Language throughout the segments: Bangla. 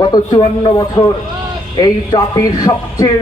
গত চুয়ান্ন বছর এই জাতির সবচেয়ে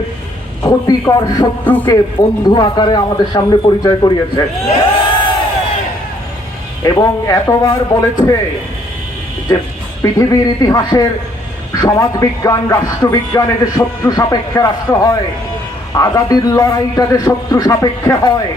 ক্ষতিকর শত্রুকে বন্ধু আকারে আমাদের সামনে পরিচয় করিয়েছে। এবং এতবার বলেছে যে পৃথিবীর ইতিহাসের সমাজবিজ্ঞান, রাষ্ট্রবিজ্ঞানে যে শত্রু সাপেক্ষে রাষ্ট্র হয়, আজাদির লড়াইটা যে শত্রু সাপেক্ষে হয়,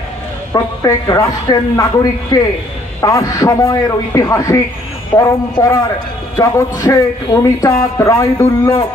প্রত্যেক রাষ্ট্রের নাগরিককে তার সময়ের ঐতিহাসিক পরম্পরার জগৎ শেঠ অমিচাঁদ রায় দুর্লভ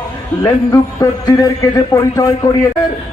যে পরিচয় করিয়ে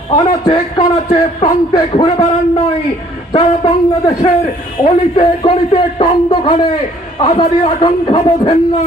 অনাচে কানাচে প্রান্তে ঘুরে বেড়ান নয় যারা বাংলাদেশের অলিতে গলিতে টন্দখানে আজাদির আকাঙ্ক্ষা বোঝেন না,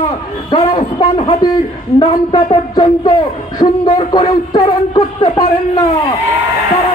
যারা ওসমান নামটা পর্যন্ত সুন্দর করে উচ্চারণ করতে পারেন না তারা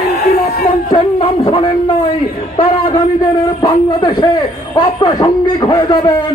মঞ্চের নাম শোনেন নাই। তারা আগামী দিনের বাংলাদেশে অপ্রাসঙ্গিক হয়ে যাবেন।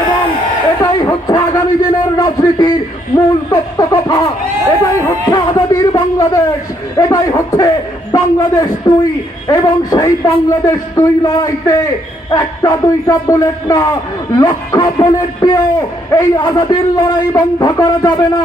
এবং এটাই হচ্ছে আগামী দিনের রাজনীতির মূল তত্ত্ব কথা। এটাই হচ্ছে আজাদির বাংলাদেশ। এটাই হচ্ছে বাংলাদেশ দুই। এবং সেই বাংলাদেশ দুই লড়াইতে একটা দুইটা বুলেট না, লক্ষ বুলেট দিয়েও এই আজাদির লড়াই বন্ধ করা যাবে না।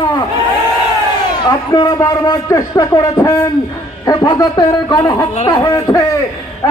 আপনারা বারবার চেষ্টা করেছেন হেফাজতের গণহত্যা হয়েছে।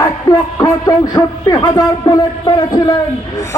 এক লক্ষ চৌষট্টি হাজার বুলেট মেরেছিলেন।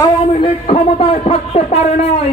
আওয়ামী লীগ ক্ষমতায় থাকতে পারে নাই।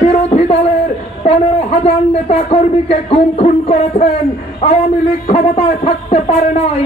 বিরোধী দলের পনেরো হাজার নেতা কর্মীকে গুম খুন করেছেন। আওয়ামী লীগ ক্ষমতায় থাকতে পারে নাই।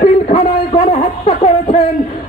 তিনখানায় গণহত্যা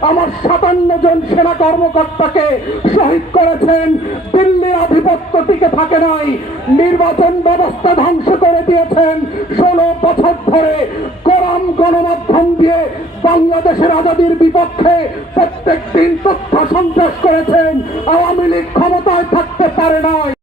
আমার সাতান্ন জন সেনা কর্মকর্তাকে শহীদ করেছেন। দিল্লির আধিপত্য টিকে থাকে নাই। নির্বাচন ব্যবস্থা ধ্বংস করে দিয়েছেন। ষোলো বছর ধরে কোরআন গণমাধ্যম দিয়ে বাংলাদেশের আজাদির বিপক্ষে প্রত্যেক দিন তথ্য সন্ত্রাস করেছেন। আওয়ামী লীগ ক্ষমতায় থাকতে পারে নাই।